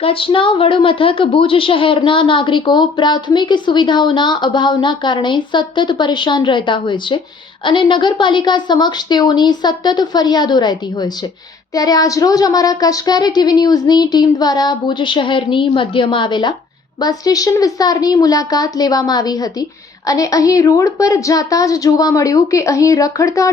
કચ્છના વડમથક ભુજ શહેરના નાગરિકો પ્રાથમિક સુવિધાઓના અભાવના કારણે સતત પરેશાન રહેતા હોય છે અને નગરપાલિકા સમક્ષ તેઓની સતત ફરિયાદો રહેતી હોય છે. ત્યારે આજરોજ અમારા કચકારે ટીવી ન્યૂઝની ટીમ દ્વારા ભુજ શહેરની મધ્યમાં આવેલા બસ સ્ટેશન વિસ્તારની મુલાકાત લેવામાં આવી હતી અને અહીં રોડ પર જાતા જ જોવા મળ્યું કે અહીં રખડતા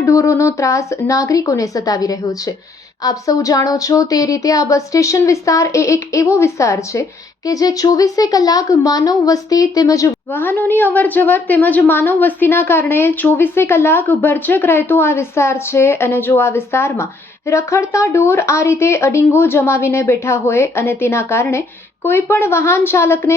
ઢોરોનો ત્રાસ નાગરિકોને સતાવી રહ્યો છે. આપ સૌ જાણો છો તે રીતે આ બસ સ્ટેશન વિસ્તાર એ એક એવો વિસ્તાર છે કે જે ચોવીસે કલાક માનવ વસ્તી તેમજ વાહનોની અવર જવર તેમજ માનવ વસ્તીના કારણે ચોવીસે કલાક ભરચક રહેતો આ વિસ્તાર છે અને જો આ વિસ્તારમાં રખડતા ઢોર આ રીતે અડીંગો જમાવીને બેઠા હોય અને તેના કારણે કોઈ પણ વાહન ચાલકને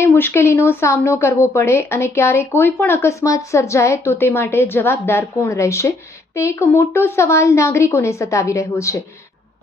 મુશ્કેલીનો સામનો કરવો પડે અને ક્યારે કોઈ પણ અકસ્માત સર્જાય તો તે માટે જવાબદાર કોણ રહેશે તે એક મોટો સવાલ નાગરિકોને સતાવી રહ્યો છે.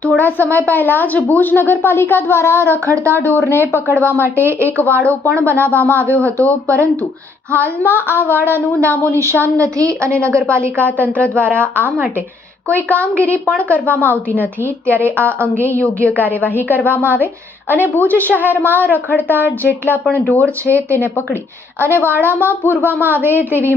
થોડા સમય પહેલા જ ભુજ નગરપાલિકા દ્વારા રખડતા ઢોરને પકડવા માટે એક વાડો પણ બનાવવામાં આવ્યો હતો, પરંતુ હાલમાં આ વાડાનું નામો નિશાન નથી અને નગરપાલિકા તંત્ર દ્વારા આ માટે કોઈ કામગીરી પણ કરવામાં આવતી નથી, ત્યારે આ અંગે યોગ્ય કાર્યવાહી કરવામાં આવે અને ભુજ શહેરમાં રખડતા જેટલા પણ ઢોર છે તેને પકડી અને વાડામાં પૂરવામાં આવે તેવી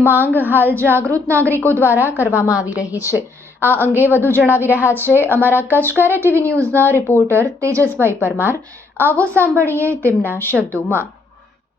માંગ હાલ જાગૃત નાગરિકો દ્વારા કરવામાં આવી રહી છે. આ અંગે વધુ જણાવી રહ્યા છે અમારા કચકારે ટીવી ન્યૂઝના રિપોર્ટર તેજસભાઈ પરમાર. આવો સાંભળીએ તેમના શબ્દોમાં.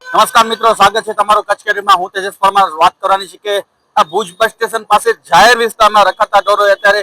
નમસ્કાર મિત્રો, સ્વાગત છે તમારું કચકેરીમાં. હું તેજસ પરમાર. વાત કરવાની છે કે ભુજ બસ સ્ટેશન પાસે જાહેર વિસ્તારમાં રખડતા ઢોરો અત્યારે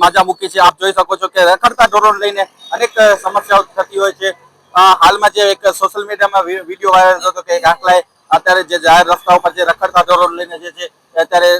માજા મૂકી છે. આપ જોઈ શકો છો કે રખડતા ઢોરો લઈને અનેક સમસ્યાઓ થતી હોય છે. હાલમાં જે એક સોશિયલ મીડિયામાં વીડિયો વાયરલ થતો કે એક આખલાએ અત્યારે જે જાહેર રસ્તા ઉપર જે રખડતા ઢોરો લઈને જે છે અત્યારે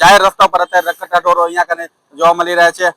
જાહેર રસ્તા ઉપર અત્યારે રખડતા ઢોરો અહીંયા કને જોવા મળી રહ્યા છે.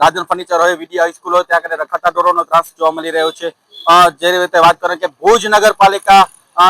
રાજન ફર્નિચર હોય વિડી હાઈસ્કૂલ હોય, ત્યાં કને રખડતા ઢોરોનો ત્રાસ જોવા મળી રહ્યો છે. જે રીતે વાત કરે કે ભુજ નગરપાલિકા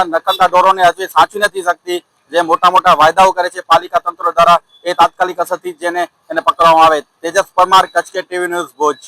નકલતા ઢોરોને હજી સાચવી નથી શકતી. જે મોટા મોટા વાયદાઓ કરે છે, પાલિકા તંત્ર દ્વારા એ તાત્કાલિક અસરથી જેને એને પકડવામાં આવે. તેજસ પરમાર કે ટીવી ન્યૂઝ ભુજ.